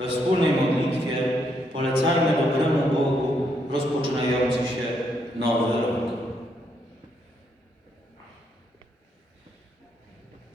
we wspólnej modlitwie polecajmy dobremu Bogu rozpoczynający się nowy rok.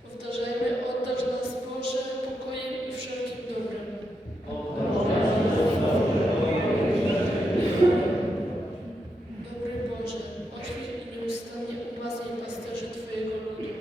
Powtarzajmy, oddać nas Boże pokojem i wszelkim dobrem. Dobry Boże, oświeć i nieustannie umacnij pasterzy Twojego ludu,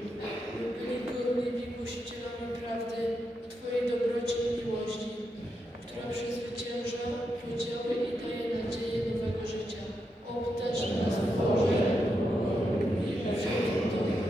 by byli gorliwi głosicielami prawdy o Twojej dobroci i miłości, która przezwycięża podziały i daje nadzieję nowego życia. Obdarz nas Boże i wszelkim dobrem.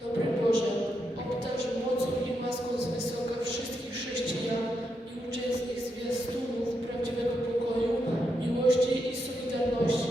Dobry Boże, obdarz mocą i łaską z wysoka wszystkich chrześcijan i nich zwiastunów prawdziwego pokoju, miłości i solidarności.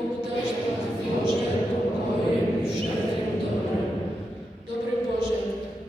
Obdarz nas Boże pokojem i wszelkim dobrem. Dobry Boże,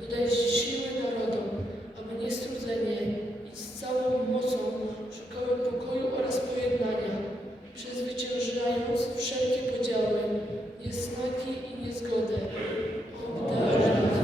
dodaj siły narodom, aby niestrudzenie i z całą mocą szukały pokoju oraz pojednania, przezwyciężając wszelkie podziały, niesnaki i niezgodę. Obdarz nas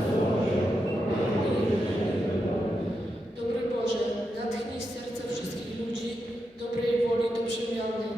Dobry Boże, natchnij serca wszystkich ludzi dobrej woli do przemiany,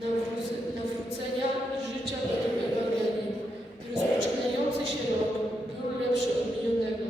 nawrócenia, nawrócenia i życia według Ewangelii, by rozpoczynający się rok był lepszy od minionego.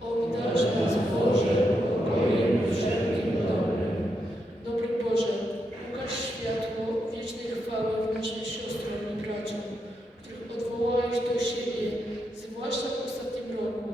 Obdarz nas Boże pokojem i wszelkim dobrem. Dobry Boże, ukaż światło wiecznej chwały w naszym siostrom i braciom, których odwołałeś do siebie, zwłaszcza w ostatnim roku.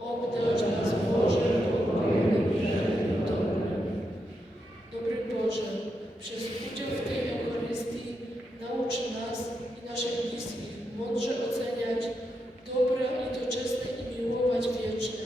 Obdarz nas Boże pokojem i wszelkim dobrem. Dobry Boże, przez udział w tej Eucharystii naucz nas i naszych bliskich mądrze oceniać dobre i doczesne i miłować wieczne.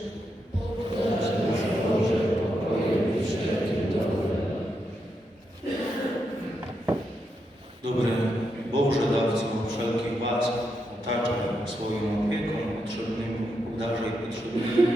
Obdarz nas Boże pokojem i wszelkim dobrem. Dobry Boże dawco wszelkich łask, otaczaj swoją opieką potrzebnymi, udarzaj potrzebnymi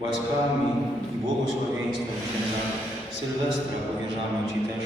łaskami i błogosławieństwem księdza Sylwestra powierzamy Ci też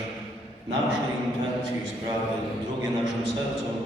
nasze intencje i sprawy, drogie naszym sercom,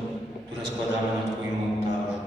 które składamy na Twoim ołtarzu.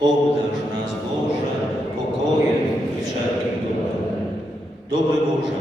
Obdarz nas Boże pokojem i wszelkim dobrem. Dobry Boże,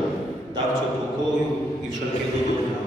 dawco pokoju i wszelkiego dobra,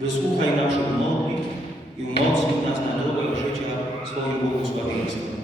wysłuchaj naszych modlitw i umocnij nas na drogach życia swoim błogosławieństwem.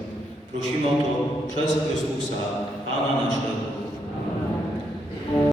Prosimy o to przez Chrystusa, Pana naszego.